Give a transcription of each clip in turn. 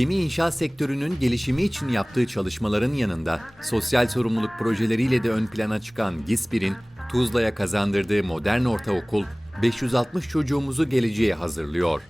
Gemi inşaat sektörünün gelişimi için yaptığı çalışmaların yanında sosyal sorumluluk projeleriyle de ön plana çıkan GİSBİR'in Tuzla'ya kazandırdığı modern ortaokul 560 çocuğumuzu geleceğe hazırlıyor.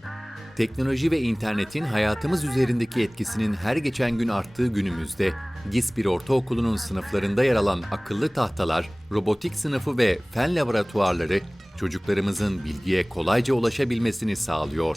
Teknoloji ve internetin hayatımız üzerindeki etkisinin her geçen gün arttığı günümüzde GİSBİR Ortaokulu'nun sınıflarında yer alan akıllı tahtalar, robotik sınıfı ve fen laboratuvarları çocuklarımızın bilgiye kolayca ulaşabilmesini sağlıyor.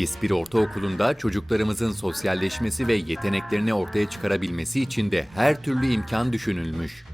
GİSBİR Ortaokulu'nda çocuklarımızın sosyalleşmesi ve yeteneklerini ortaya çıkarabilmesi için de her türlü imkan düşünülmüş.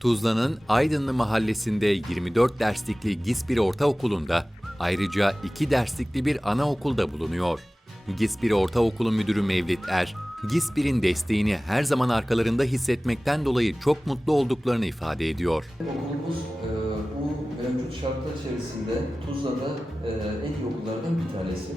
Tuzla'nın Aydınlı mahallesinde 24 derslikli GİSBİR Ortaokulu'nda ayrıca 2 derslikli bir anaokulda bulunuyor. GİSBİR Ortaokulu Müdürü Mevlit Er, GİSBİR'in desteğini her zaman arkalarında hissetmekten dolayı çok mutlu olduklarını ifade ediyor. Okulumuz e, bu mevcut şartlar içerisinde Tuzla'da e, en iyi okullardan bir tanesi.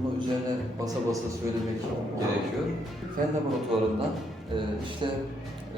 Bunu üzerine basa basa söylemek gerekiyor. Fen laboratuvarından e, işte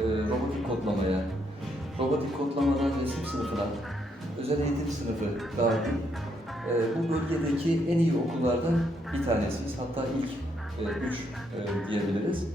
robotik kodlamaya, robotik kodlamadan resim sınıfına, özel eğitim sınıfı dahil e, bu bölgedeki en iyi okullardan bir tanesiyiz. Hatta ilk 3 diyebiliriz.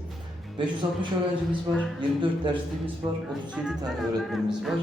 560 öğrencimiz var, 24 dersliğimiz var, 37 tane öğretmenimiz var.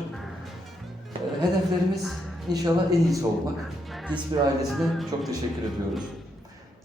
E, Hedeflerimiz inşallah en iyisi olmak. GİSBİR ailesine çok teşekkür ediyoruz.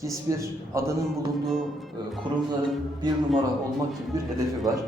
GİSBİR adının bulunduğu e, kurumların bir numara olmak gibi bir hedefi var.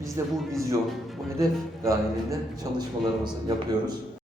Biz de bu vizyon, bu hedef dahilinde çalışmalarımızı yapıyoruz.